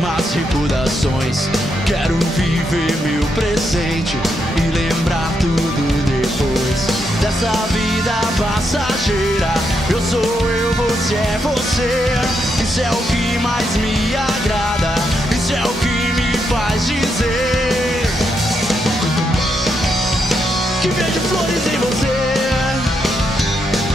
más recordações. Quero viver meu presente e lembrar tudo depois. Dessa vida passageira, eu sou eu, você é você. Isso é o que mais me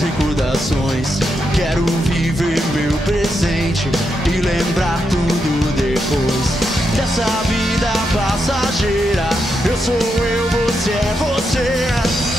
recordações. Quero viver meu presente e lembrar tudo depois. Dessa vida passageira, eu sou eu, você é você.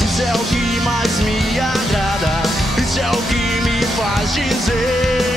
Isso é o que mais me agrada, isso é o que me faz dizer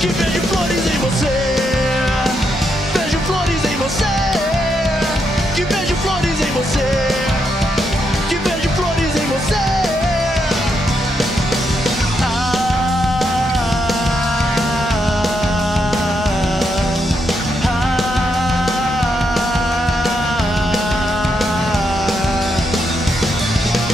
que vejo flores em você.